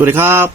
สวัสดีครับ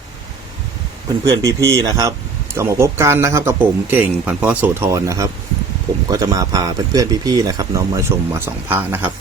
เพื่อนเพื่อนพี่ๆนะครับก็มาพบกันนะครับกับผมเก่งพันพ่อโสธรนะครับ ผมก็จะมาพาเพื่อนเพื่อนพี่ๆนะครับน้องมาชมมาสองพระนะครับ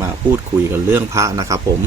มาพูดคุยกันเรื่องพระนะครับ ผม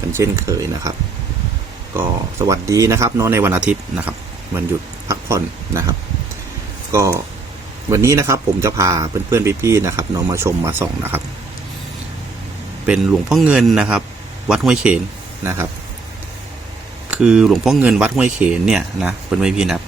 กันเช่นเคยนะครับ ก็สวัสดีนะครับน้องในวันอาทิตย์นะครับวันหยุดพักผ่อนนะครับ ก็วันนี้นะครับ ผมจะพาเพื่อนๆพี่ๆนะครับน้องมาชมมาส่องนะครับ เป็นหลวงพ่อเงินนะครับ วัดห้วยเขนนะครับ คือหลวงพ่อเงินวัดห้วยเขนเนี่ยนะเป็นไวพี่นะครับ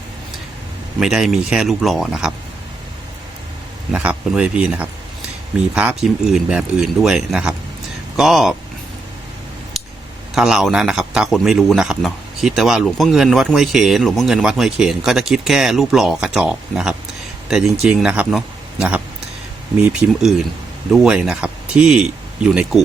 ไม่ได้มีแค่รูปหล่อนะครับนะครับเป็นไวพี่นะครับ มีพระพิมพ์อื่นแบบอื่นด้วยนะครับ ก็ถ้าเรานะนะครับ ถ้าคนไม่รู้นะครับเนาะคิดแต่ว่าหลวงพ่อเงินวัดห้วยเขนหลวงพ่อเงินวัดห้วยเขนก็จะคิดแค่รูปหล่อกระจอกนะครับ แต่จริง ๆนะครับเนาะนะครับ มีพิมพ์อื่นด้วยนะครับ ที่อยู่ในกุ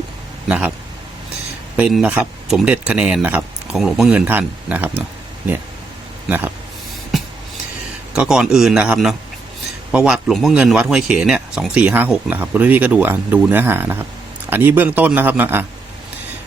นะครับ เป็นนะครับสมเด็จคะแนนนะครับ ของหลวงพ่อเงินท่านนะครับเนาะเนี่ยนะครับ ก็ก่อนอื่นนะครับเนาะประวัติหลวงพ่อเงินวัดห้วยเขเนี่ยสองสี่ห้าหกนะครับเพื่อนพี่ก็ดูอะดูเนื้อหานะครับ อันนี้เบื้องต้นนะครับนะอะ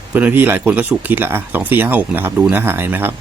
เพื่อนพี่หลายคนก็ฉุกคิดละอะสองสี่ห้าหกนะครับดูเนื้อหาเห็นไหมครับ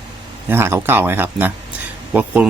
เนื้อหาเขาเก่าไงครับนะบางคน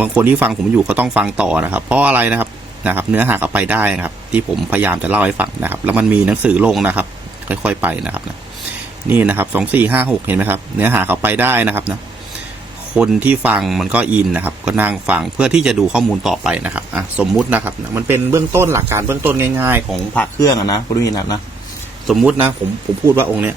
บางคนที่ฟังผมอยู่ก็ต้องฟังต่อนะครับ เพราะอะไรนะครับนะครับ เนื้อหาเขาไปได้นะครับ ที่ผมพยายามจะเล่าให้ฟังนะครับ แล้วมันมีหนังสือลงนะครับ ค่อย ๆ ไปนะครับนะ นี่นะครับสองสี่ห้าหกเห็นไหมครับ เนื้อหาเขาไปได้นะครับนะคนที่ฟังมันก็อินนะครับ ก็นั่งฟังเพื่อที่จะดูข้อมูลต่อไปนะครับอะสมมุตินะครับนะมันเป็นเบื้องต้นหลักการเบื้องต้นง่ายๆ ของพระเครื่องนะคุณวินัทนะ สมมุตินะ ผมผมพูดว่าองค์เนี้ย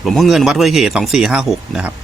หลวงพ่อเงินวัดห้วยเขตสองสี่ห้าหกนะครับ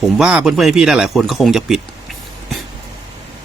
ผมว่าเพื่อนๆพี่หลายๆคนก็คงจะปิด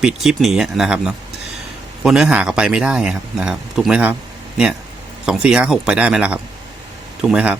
ปิดคลิปหนีนะครับเนาะเพราะเนื้อหาเขาไปไม่ได้ครับนะครับ ถูกไหมครับ เนี่ยสองสี่ห้าหกไปได้ไหมล่ะครับ ถูกไหมครับ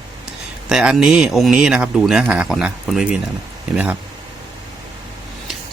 แต่อันนี้องค์นี้นะครับดูเนื้อหาก่อนนะคนไม่พินนะเห็นไหมครับ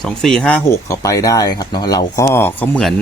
สองสี่ห้าหกเขาไปได้ครับเนาะเราก็เขาเหมือน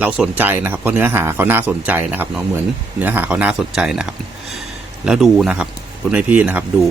เราสนใจนะครับเพราะเนื้อหาเขาน่าสนใจนะครับเนาะเหมือนเนื้อหาเขาน่าสนใจนะครับ แล้วดูนะครับคุณไม่พี่นะครับดู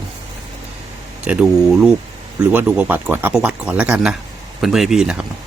จะดูรูปหรือว่าดูประวัติก่อนเอาประวัติก่อนแล้วกันนะเพื่อนๆพี่นะครับเนาะ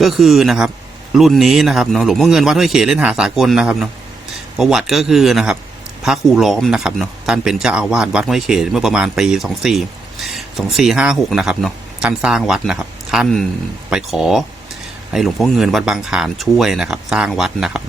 ก็คือนะครับ รุ่นนี้นะครับเนาะหลวงพ่อเงินวัดห้วยเขเล่นหาสากลนะครับเนาะประวัติก็คือนะครับ พระครูล้อมนะครับเนาะท่านเป็นเจ้าอาวาสวัดห้วยเขตเมื่อประมาณปีสองสี่สองสี่ห้าหกนะครับเนาะท่านสร้างวัดนะครับ ท่านไปขอ ให้หลวงพ่อเงินวัดบางขานช่วยนะครับ สร้างวัดนะครับ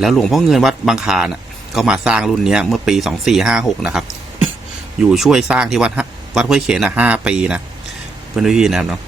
แล้วหลวงพ่อเงินวัดบางขานก็มาสร้างรุ่นเนี้ยเมื่อปีสองสี่ห้าหกนะครับ อยู่ช่วยสร้างที่วัดวัดห้วยเขนอะห้าปีนะเพื่อนพี่นะครับเนาะ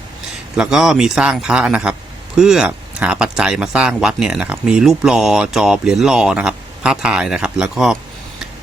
แล้วก็มีสร้างพระนะครับ เพื่อหาปัจจัยมาสร้างวัดเนี่ยนะครับ มีรูปหล่อจอบเหรียญหล่อนะครับ ภาพถ่ายนะครับ แล้วก็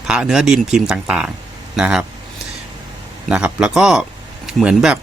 ระเนื้อดินพิมพ์ต่างๆนะครับนะครับ แล้วก็เหมือนแบบ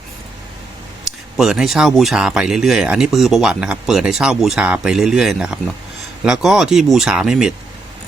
เปิดให้เช่าบูชาไปเรื่อยๆ อันนี้คือประวัตินะครับ เปิดให้เช่าบูชาไปเรื่อยๆนะครับเนาะแล้วก็ที่บูชาไม่หมด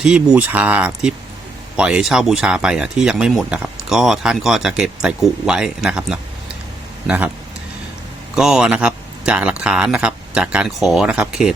ที่บูชาที่ปล่อยให้เช่าบูชาไปอะที่ยังไม่หมดนะครับ ก็ท่านก็จะเก็บใส่กุไว้นะครับเนาะนะครับ ก็นะครับจากหลักฐานนะครับ จากการขอนะครับ เขต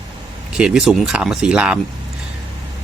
เขตวิสุงขามสีราม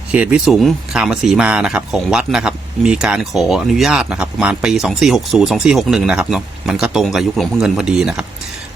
เขตวิสุงคามสีมานะครับของวัดนะครับ มีการขออนุญาตนะครับประมาณปี 2460 2461 นะครับเนาะมันก็ตรงกับยุคหลวงพ่อเงินพอดีนะครับ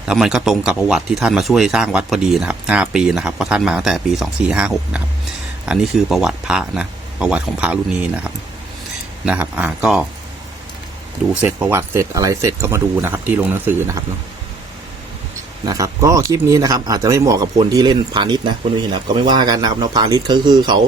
แล้วมันก็ตรงกับประวัติที่ท่านมาช่วยสร้างวัดพอดีนะครับ 5 ปีนะครับเพราะท่านมาตั้งแต่ปี 2456 นะครับ อันนี้คือประวัติพระนะประวัติของพระรุ่นนี้นะครับนะครับ อ่าก็ดูเสร็จประวัติเสร็จอะไรเสร็จก็มาดูนะครับ ที่ลงหนังสือนะครับเนาะนะครับก็คลิปนี้นะครับอาจจะไม่เหมาะกับคนที่เล่นพาณิชย์นะคุณผู้ชมนะครับก็ไม่ว่ากันนะครับเนาะพาณิชย์ก็คือเขา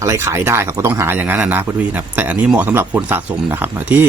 อะไรขายได้ครับก็ต้องหาอย่างนั้นนะเพื่อนๆนะแต่อันนี้เหมาะสำหรับคนสะสมนะครับที่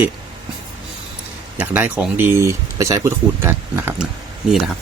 อยากได้ของดีไปใช้พุทธคุณกันนะครับนะนี่นะครับ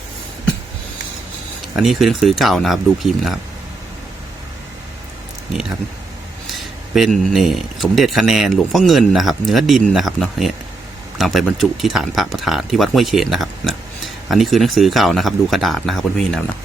อันนี้คือหนังสือเก่านะครับ ดูพิมพ์นะครับ นี่ครับ เป็นนี่สมเด็จคะแนนหลวงพ่อเงินนะครับ เนื้อดินนะครับเนาะเนี่ยนำไปบรรจุที่ฐานพระประธานที่วัดห้วยเขนนะครับนะอันนี้คือหนังสือเก่านะครับ ดูกระดาษนะครับเพื่อนๆนะครับนะ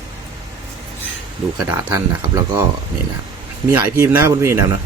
ดูกระดาษท่านนะครับ แล้วก็นี่นะครับ มีหลายพิมพ์นะคุณพี่นะนะ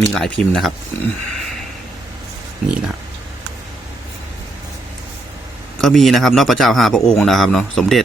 มีหลายพิมพ์นะครับ นี่นะครับ ก็มีนะครับเนอกพระเจ้าห้าพระองค์นะครับเนาะสมเด็จ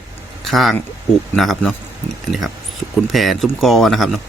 ข้างอุนะครับเนาะนี่อันนี้ครับขุนแผนซุ้มกอนะครับเนาะ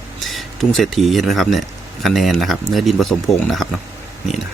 ทุ่งเศรษฐีเห็นไหมครับเนี่ยคะแนนนะครับ เนื้อดินผสมผงนะครับเนาะนี่นะ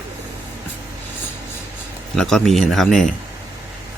แล้วก็มีเห็นไหมครับเนี่ย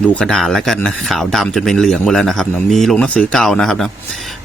ดูกระดาษแล้วกันนะขาวดำจนเป็นเหลืองหมดแล้วนะครับเนาะมีลงหนังสือเก่านะครับเนาะ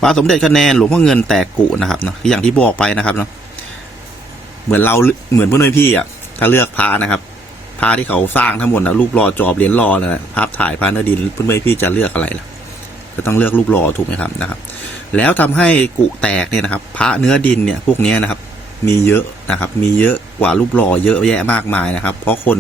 พระสมเด็จคะแนนหลวงพ่อเงินแตกกุนะครับเนาะอย่างที่บอกไปนะครับเนาะเหมือนเราเหมือนพื่อนพี่อะถ้าเลือกพระนะครับพระที่เขาสร้างทั้งหมดนะรูปหล่อจอบเหรียญหล่อเนะภาพถ่ายพระเนื้อดินพื่อนพี่จะเลือกอะไรล่ะก็ต้องเลือกรูปหล่อถูกไหมครับนะครับ แล้วทำให้กุแตกเนี่ยนะครับ พระเนื้อดินเนี่ยพวกนี้นะครับ มีเยอะนะครับ มีเยอะกว่ารูปหล่อเยอะแยะมากมายนะครับ เพราะคน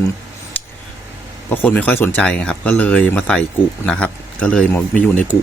เพราะคนไม่ค่อยสนใจนะครับ ก็เลยมาใส่กุนะครับ ก็เลยมามาอยู่ในกุ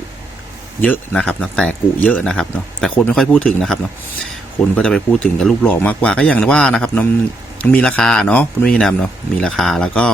เยอะนะครับเนาะแตกกุเยอะนะครับเนาะแต่คนไม่ค่อยพูดถึงนะครับเนาะคนก็จะไปพูดถึงกับรูปหล่อมากกว่าก็อย่างว่านะครับเนาะมันมีราคาเนาะคุณพี่นำเนาะมีราคาแล้วก็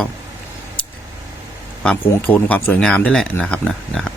ความคงทนความสวยงามได้แหละนะครับนะนะครับ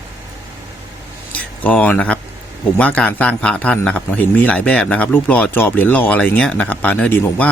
ก็นะครับผมว่าการสร้างพระท่านนะครับเราเห็นมีหลายแบบนะครับ รูปหล่อจอบเหรียญหล่ออะไรเงี้ยนะครับปลาเนื้อดินผมว่า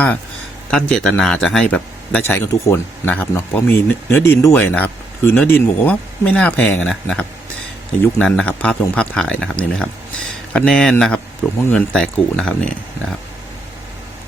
ท่านเจตนาจะให้แบบได้ใช้กันทุกคนนะครับเนาะเพราะมีเนื้อดินด้วยนะครับ คือเนื้อดินผมว่าไม่น่าแพงนะนะครับ ในยุคนั้นนะครับ ภาพตรงภาพถ่ายนะครับเห็นไหมครับคะแน่นนะครับหลวงพ่อเงินแตกกุนะครับเนี่ยนะครับ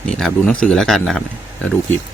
นี่นะครับดูหนังสือแล้วกันนะครับเนี่ยแล้วดูพิมพ์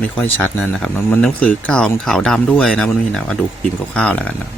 ไม่ค่อยชัดนั่นนะครับ มันมันหนังสือเก่ามันขาวดำด้วยนะมันนี่นะว่าดูพิมพ์คร่าวๆแล้วกันนะ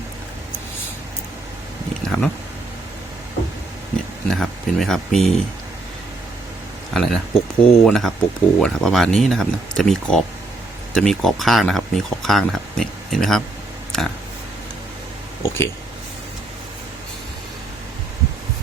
นี่นะครับเนาะเนี่ยนะครับเห็นไหมครับมีอะไรนะปกโพนะครับปกโพนะครับประมาณนี้นะครับนะจะมีกรอบ จะมีกรอบข้างนะครับ มีขอบข้างนะครับนี่เห็นไหมครับ อ่าโอเค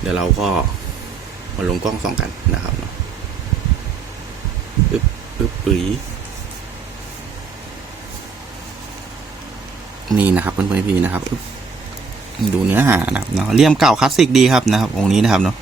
ดี๋ยวเราก็มาลงกล้องส่องกันนะครับเนาะปึ๊บปึ๊บปุ๋ยนี่นะครับเพื่อนๆพี่นะครับดูเนื้อหานะครับเนาะเลี่ยมเก่าคลาสสิกดีครับนะครับ องค์นี้นะครับเนาะ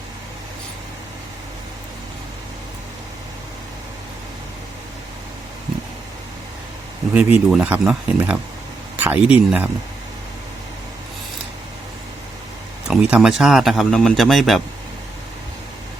เพื่อนๆพี่ดูนะครับเนาะเห็นไหมครับไขดินนะครับ เนาะต้องมีธรรมชาตินะครับแล้วมันจะไม่แบบ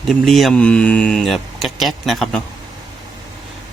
เลี่ยมๆแบบแก๊กๆนะครับเนาะ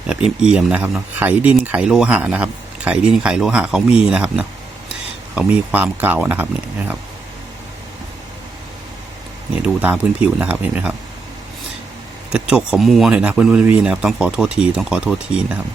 แบบเอี่ยมๆนะครับเนาะไขดินไขโลหะนะครับ ไขดินไขโลหะเขามีนะครับเนาะเขามีความเก่านะครับเนี่ยนะครับเนี่ยดูตามพื้นผิวนะครับเห็นไหมครับ กระจกของมัวเลยนะเพื่อนๆวีนะครับต้องขอโทษทีต้องขอโทษทีนะครับ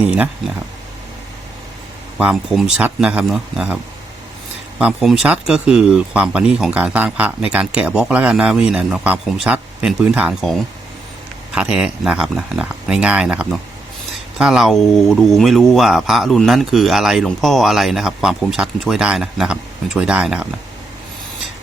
นี่นะนะครับ ความคมชัดนะครับเนาะนะครับ ความคมชัดก็คือความประณีตของการสร้างพระในการแกะบล็อกแล้วกันนะพี่นะความคมชัดเป็นพื้นฐานของพระแท้นะครับนะนะครับง่ายๆนะครับเนาะถ้าเราดูไม่รู้ว่าพระรุ่นนั้นคืออะไรหลวงพ่ออะไรนะครับ ความคมชัดมันช่วยได้นะนะครับ มันช่วยได้นะครับนะ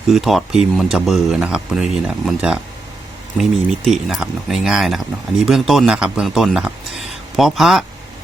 คือถอดพิมพ์มันจะเบอร์นะครับเพื่อนะมันจะไม่มีมิตินะครับเนาะง่ายๆนะครับเนาะอันนี้เบื้องต้นนะครับ เบื้องต้นนะครับ เพราะพระ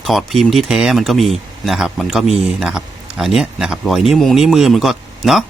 ถอดพิมพ์ที่แท้มันก็มีนะครับ มันก็มีนะครับ อันเนี้ยนะครับรอยนิ้วมงนิ้วมือมันก็เนาะ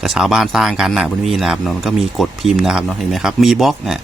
กับชาวบ้านสร้างกันนะเพื่อนๆนะครับเนาะมันก็มีกดพิมพ์นะครับเนาะเห็นไหมครับ มีบล็อกเนี่ย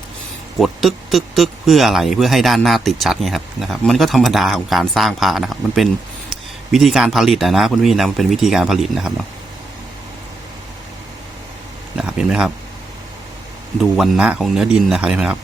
กดตึกตึกตึกเพื่ออะไรเพื่อให้ด้านหน้าติดชัดเนี่ยครับนะครับ มันก็ธรรมดาของการสร้างพระนะครับ มันเป็นวิธีการผลิตอะนะเพื่อนๆนะมันเป็นวิธีการผลิตนะครับเนาะนะครับเห็นไหมครับ ดูวันณะของเนื้อดินนะครับเห็นไหมครับ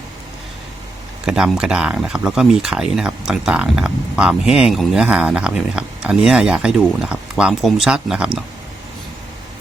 กระดำกระด่างนะครับ แล้วก็มีไขนะครับต่างๆนะครับ ความแห้งของเนื้อหานะครับเห็นไหมครับ อันนี้อยากให้ดูนะครับ ความคมชัดนะครับเนาะ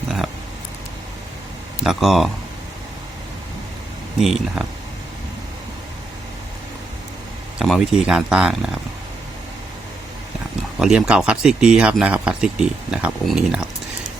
นะครับ แล้วก็ นี่นะครับกรรมวิธีการสร้างนะครับนะครับก็เรียมเก่าคลาสสิกดีครับนะครับคลาสสิกดีนะครับ องค์นี้นะครับ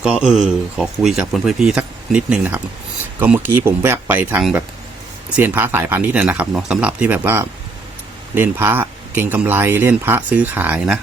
ก็เออขอคุยกับเพื่อนๆพี่สักนิดนึงนะครับ ก็เมื่อกี้ผมแวบไปทางแบบ เซียนพระสายพันธุ์นี้นะครับเนาะสำหรับที่แบบว่าเล่นพระเก่งกำไรเล่นพระซื้อขายนะ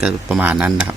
ก็ประมาณนั้นนะครับ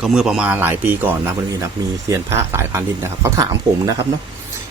ก็เมื่อประมาณหลายปีก่อนนะเพื่อนๆนะมีเซียนพระสายพันธุ์นี้นะครับเขาถามผมนะครับเนาะ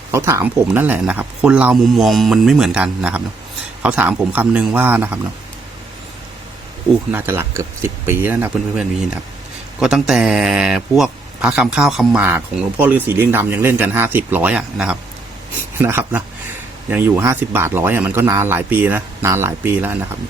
เขาถามผมนั่นแหละนะครับ คนเรามุมมองมันไม่เหมือนกันนะครับเนาะเขาถามผมคำนึงว่านะครับเนาะอู้น่าจะหลักเกือบสิบปีแล้วนะเพื่อนๆมีนะครับ ก็ตั้งแต่พวกพระคำข้าวคำหมากของหลวงพ่อฤาษีเลี่ยงดำยังเล่นกันห้าสิบร้อยอะนะครับ นะครับนะ ยังอยู่ห้าสิบาทร้อยอะมันก็นานหลายปีนะนานหลายปีแล้วนะครับ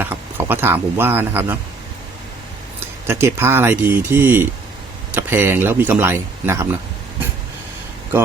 นะครับ เขาก็ถามผมว่านะครับเนาะจะเก็บผ้าอะไรดีที่จะแพงแล้วมีกำไรนะครับนะก็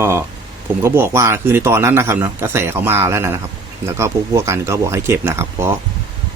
ผมก็บอกว่าคือในตอนนั้นนะครับเนาะกระแสเขามาแล้วนะครับ แล้วก็พวกพวกกันก็บอกให้เก็บนะครับ เพราะ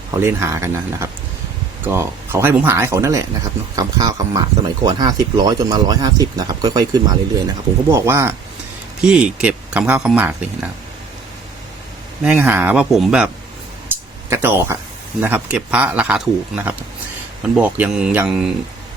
เขาเล่นหากันนะนะครับ ก็เขาให้ผมหาให้เขานั่นแหละนะครับเนาะคำข้าวคำหมากสมัยก่อนห้าสิบร้อยจนมาร้อยห้าสิบนะครับค่อยๆขึ้นมาเรื่อยๆนะครับ ผมก็บอกว่าพี่เก็บคำข้าวคำหมากสินะครับ แม่งหาว่าผมแบบกระจอกอะนะครับ เก็บพระราคาถูกนะครับ มันบอกอย่างอย่าง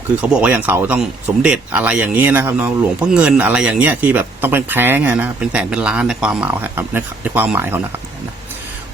คือเขาบอกว่าอย่างเขาต้องสมเด็จอะไรอย่างนี้นะครับเนาะหลวงพ่อเงินอะไรอย่างเงี้ยที่แบบต้องเป็นแพงไงนะเป็นแสนเป็นล้านในความหมายครับในในความหมายเขานะครับนะ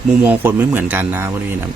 มุมมองคนไม่เหมือนกันนะวันนี้นะ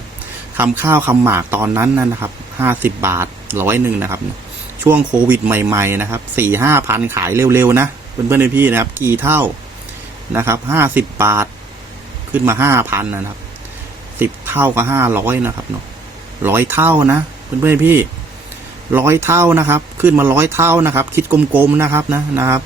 คำข้าวคำหมากตอนนั้นนะครับห้าสิบบาทร้อยหนึ่งนะครับ ช่วงโควิดใหม่ ๆ นะครับสี่ห้าพันขายเร็วๆนะเพื่อนๆพี่นะครับ กี่เท่านะครับห้าสิบบาท ขึ้นมาห้าพันนะครับสิบเท่าก็ห้าร้อยนะครับเนาะร้อยเท่านะเพื่อนๆพี่ร้อยเท่านะครับ ขึ้นมาร้อยเท่านะครับ คิดกลมๆนะครับนะนะครับ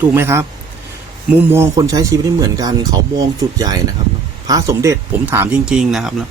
ถูกไหมครับ มุมมองคนใช้ชีวิตไม่เหมือนกัน เขามองจุดใหญ่นะครับพระสมเด็จผมถามจริง ๆนะครับนะ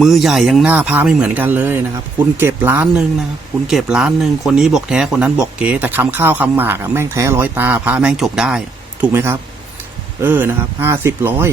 มือใหญ่ยังหน้าพระไม่เหมือนกันเลยนะครับ คุณเก็บล้านหนึ่งนะครับ คุณเก็บล้านหนึ่งคนนี้บอกแท้คนนั้นบอกเก๋แต่คำข้าวคำหมากอะแม่งแท้ร้อยตาพระแม่งจบได้ ถูกไหมครับ เออนะครับห้าสิบร้อย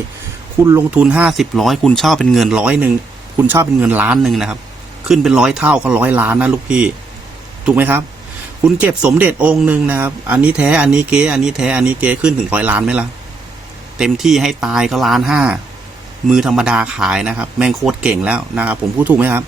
คุณลงทุนห้าสิบร้อยคุณชอบเป็นเงินร้อยหนึ่งคุณชอบเป็นเงินล้านหนึ่งนะครับ ขึ้นเป็นร้อยเท่าก็ร้อยล้านนะลูกพี่ ถูกไหมครับ คุณเก็บสมเด็จองค์หนึ่งนะครับ อันนี้แท้อันนี้เก๊อันนี้แท้อันนี้เก๊ขึ้นถึงร้อยล้านไหมล่ะเต็มที่ให้ตายก็ล้านห้ามือธรรมดาขายนะครับ แม่งโคตรเก่งแล้วนะครับ ผมพูดถูกไหมครับ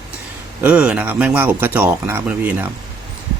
เออนะครับ แม่งว่าผมกระจอกนะครับพี่นะครับ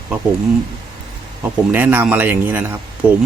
ว่าผม ว่าผมแนะนำอะไรอย่างนี้นะครับ ผม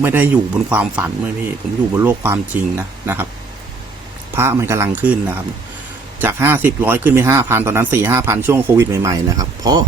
ไม่ได้อยู่บนความฝันเมื่พี่ ผมอยู่บนโลกความจริงนะนะครับ พระมันกำลังขึ้นนะครับ จากห้าสิบร้อยขึ้นไปห้าพันตอนนั้นสี่ห้าพันช่วงโควิดใหม่ๆนะครับ เพราะ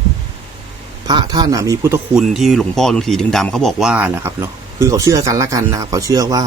พระท่านนะมีพุทธคุณที่หลวงพ่อหลวงสีดึงดำเขาบอกว่านะครับเนาะคือเขาเชื่อกันละกันนะครับเขาเชื่อว่า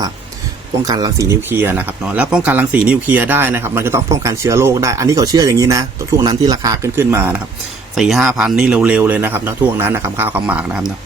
ป้องกันรังสีนิวเคลียร์นะครับเนาะแล้วป้องกันรังสีนิวเคลียร์ได้นะครับ มันก็ต้องป้องกันเชื้อโรคได้ อันนี้เขาเชื่ออย่างนี้นะช่วงนั้นที่ราคาขึ้นขึ้นมานะครับสี่ห้าพันนี่เร็วๆเลยนะครับนะช่วงนั้นนะครับข้าวคำหมากนะครับนะ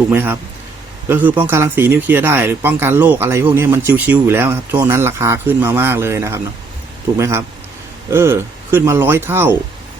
ถูกไหมครับ ก็คือป้องกันรังสีนิวเคลียร์ได้หรือป้องกันโรคอะไรพวกนี้มันชิวๆอยู่แล้วครับช่วงนั้นราคาขึ้นมามากเลยนะครับเนาะถูกไหมครับ เออ ขึ้นมาร้อยเท่า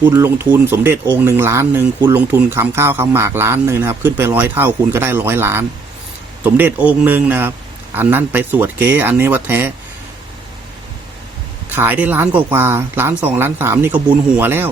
คุณลงทุนสมเด็จองค์หนึ่งล้านหนึ่งคุณลงทุนคำข้าวคำหมากล้านหนึ่งนะครับ ขึ้นไปร้อยเท่าคุณก็ได้ร้อยล้าน สมเด็จองค์หนึ่งนะครับ อันนั้นไปสวดเก๊อันนี้ว่าแท้ขายได้ล้านกว่าๆล้านสองล้านสามนี่ก็บุญหัวแล้ว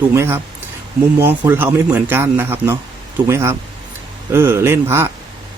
ถูกไหมครับ มุมมองคนเราไม่เหมือนกันนะครับเนาะถูกไหมครับ เออ เล่นพระ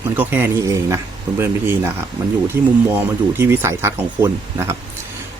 มันก็แค่นี้เองนะเพื่อนๆพิธีนะครับ มันอยู่ที่มุมมองมันอยู่ที่วิสัยทัศน์ของคนนะครับ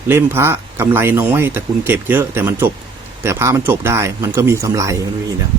เล่มพระกำไรน้อย แต่คุณเก็บเยอะ แต่มันจบ แต่พระมันจบได้ มันก็มีกำไรนะพี่นะ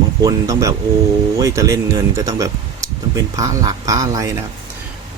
บางคนต้องแบบโอ้ยจะเล่นเงินก็ต้องแบบต้องเป็นพระหลักพระอะไรนะ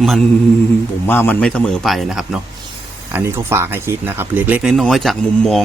มันผมว่ามันไม่เสมอไปนะครับเนาะอันนี้เขาฝากให้คิดนะครับ เล็กๆน้อยๆจากมุมมอง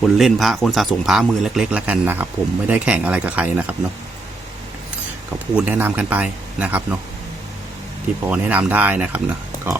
คนเล่นพระคนสะสมพระมือเล็กๆแล้วกันนะครับ ผมไม่ได้แข่งอะไรกับใครนะครับเนาะ ก็พูดแนะนำกันไปนะครับเนาะที่พอแนะนำได้นะครับนะก็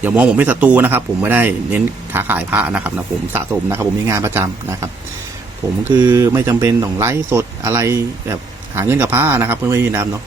อย่ามองผมเป็นศัตรูนะครับ ผมไม่ได้เน้นค้าขายพระนะครับนะผมสะสมนะครับ ผมมีงานประจำนะครับ ผมคือไม่จำเป็นต้องไลฟ์สดอะไรแบบหาเงินกับผ้านะครับ เพื่อนๆนะครับเนาะ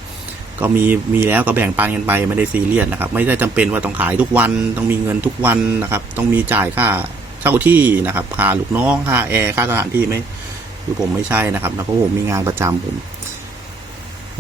ก็มีมีแล้วก็แบ่งปันกันไปไม่ได้ซีเรียสนะครับ ไม่ได้จำเป็นว่าต้องขายทุกวันต้องมีเงินทุกวันนะครับ ต้องมีจ่ายค่าเช่าที่นะครับค่าลูกน้องค่าแอร์ค่าสถานที่ไม่คือผมไม่ใช่นะครับนะเพราะผมมีงานประจำผม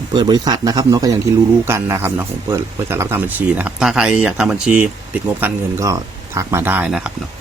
ผมเปิดบริษัทนะครับเนาะก็อย่างที่รู้ๆกันนะครับเนาะผมเปิดบริษัทรับทำบัญชีนะครับ ถ้าใครอยากทำบัญชีปิดงบการเงินก็ทักมาได้นะครับเนาะ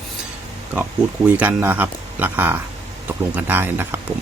ก็พูดคุยกันนะครับ ราคาตกลงกันได้นะครับ ผม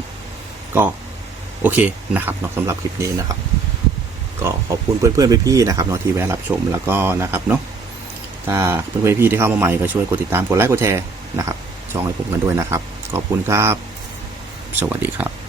ก็โอเคนะครับเนาะสำหรับคลิปนี้นะครับ ก็ขอบคุณเพื่อนๆพี่ๆนะครับเนาะที่แวะรับชมแล้วก็นะครับเนาะถ้าเพื่อนๆพี่ที่เข้ามาใหม่ก็ช่วยกดติดตามกดไลค์กดแชร์นะครับช่องให้ผมกันด้วยนะครับ ขอบคุณครับ สวัสดีครับ